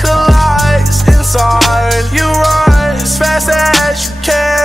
Collides inside. You run as fast as you can,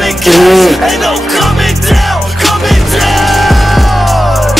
high in seven. Ain't no coming down, coming down.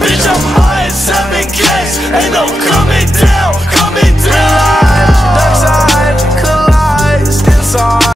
Bitch, I'm high in seven gates. Ain't no coming down, coming down. Dark side collides inside.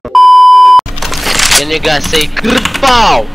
Then you gotta say krpau.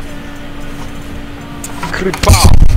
Krypał!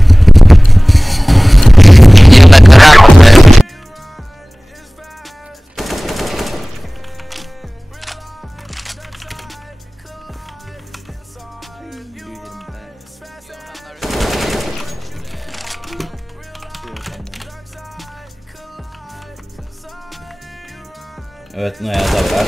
Jeg vet når jeg dauer her.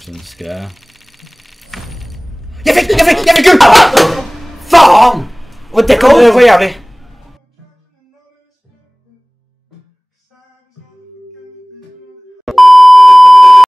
Sånn Legends-greie. Jeg fikk den! Jeg fikk den! Jeg fikk gull! Ah! Faen! Det kan være jævlig.